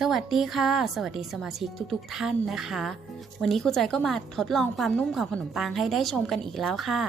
สวัสดีค่ะ สวัสดีสมาชิกทุกๆทท่านนะคะ วันนี้ครูใจก็มาทดลองความนุ่มของขนมปังให้ได้ชมกันอีกแล้วค่ะ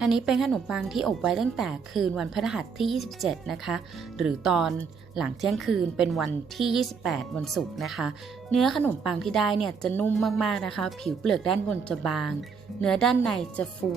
อันนี้เป็นขนมปังที่อบไว้ตั้งแต่คืนวันพฤหัสที่ 27 นะคะ หรือตอนหลังเที่ยงคืนเป็นวันที่ 28 วันศุกร์นะคะ เนื้อขนมปังที่ได้เนี่ยจะนุ่มมากๆนะคะ ผิวเปลือกด้านบนจะบาง เนื้อด้านในจะฟู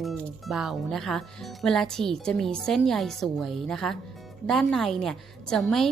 เบานะคะ เวลาฉีกจะมีเส้นใยสวยนะคะ ด้านในเนี่ยจะไม่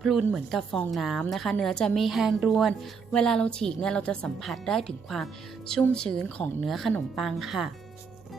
พรุนเหมือนกับฟองน้ำนะคะ เนื้อจะไม่แห้งร่วน เวลาเราฉีกเนี่ยเราจะสัมผัสได้ถึงความชุ่มชื้นของเนื้อขนมปังค่ะ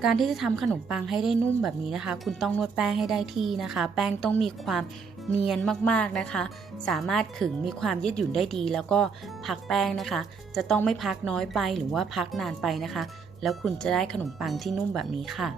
การที่จะทำขนมปังให้ได้นุ่มแบบนี้นะคะ คุณต้องนวดแป้งให้ได้ที่นะคะ แป้งต้องมีความเนียนมากๆนะคะ สามารถขึงมีความยืดหยุ่นได้ดี แล้วก็พักแป้งนะคะ จะต้องไม่พักน้อยไปหรือว่าพักนานไปนะคะ แล้วคุณจะได้ขนมปังที่นุ่มแบบนี้ค่ะ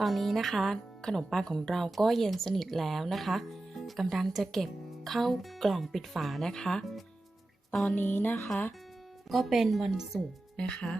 ตอนนี้นะคะ ขนมปังของเราก็เย็นสนิทแล้วนะคะกำลังจะเก็บเข้ากล่องปิดฝานะคะ ตอนนี้นะคะ ก็เป็นวันศุกร์นะคะ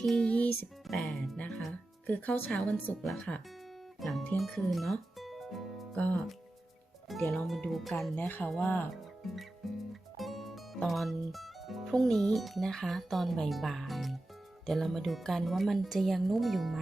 ที่ 28 นะคะ คือเข้าเช้าวันศุกร์แล้วค่ะ หลังเที่ยงคืนเนาะก็เดี๋ยวเรามาดูกันนะคะว่า ตอนพรุ่งนี้นะคะ ตอนบ่ายๆเดี๋ยวเรามาดูกันว่ามันจะยังนุ่มอยู่ไหม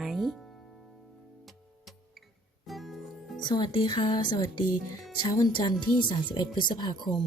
สวัสดีค่ะ สวัสดี เช้าวันจันทร์ที่ 31 พฤษภาคม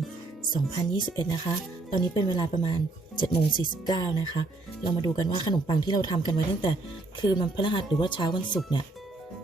2021 นะคะ ตอนนี้เป็นเวลาประมาณ7โมง49 นะคะ เรามาดูกันว่าขนมปังที่เราทำกันไว้ตั้งแต่คือมันพฤหัสหรือว่าเช้าวันศุกร์เนี่ย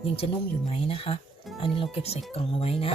ยังจะนุ่มอยู่ไหมนะคะ อันนี้เราเก็บใส่กล่องเอาไว้นะ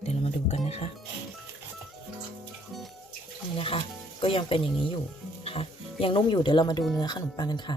เดี๋ยวเรามาดูกันนะคะนี่นะคะ ก็ยังเป็นอย่างนี้อยู่นะคะยังนุ่มอยู่เดี๋ยวเรามาดูเนื้อขนมปังกันค่ะ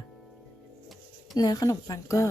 เนื้อขนมปังก็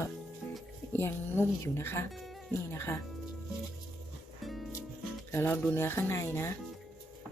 ยังนุ่มอยู่นะคะ นี่นะคะเดี๋ยวเราดูเนื้อข้างในนะ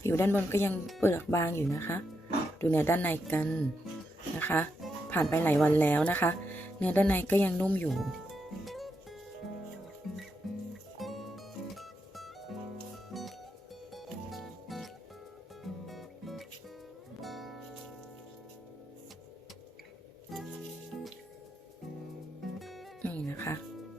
ผิวด้านบนก็ยังเปลือกบางอยู่นะคะ ดูเนื้อด้านในกันนะคะ ผ่านไปหลายวันแล้วนะคะ เนื้อด้านในก็ยังนุ่มอยู่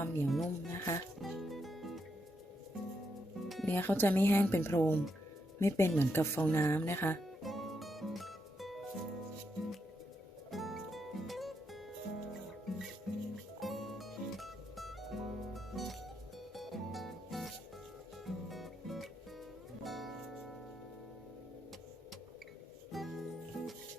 ความเหนียวนุ่มนะคะ เนื้อเขาจะไม่แห้งเป็นโพรง ไม่เป็นเหมือนกับฟองน้ำนะคะ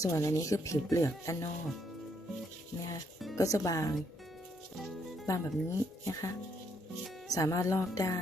ส่วนอันนี้คือผิวเปลือกด้านนอกนะคะก็จะบาง บางแบบนี้นะคะ สามารถลอกได้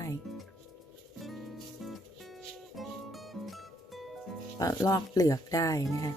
ลอกเปลือกได้นะคะ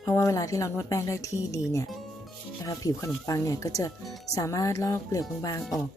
เพราะว่าเวลาที่เรานวดแป้งได้ที่ดีเนี่ยนะคะผิวขนมปังเนี่ยก็จะสามารถลอกเปลือกบางๆออก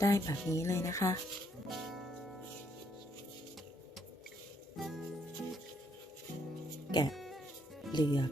ได้แบบนี้เลยนะคะแกะเปลือก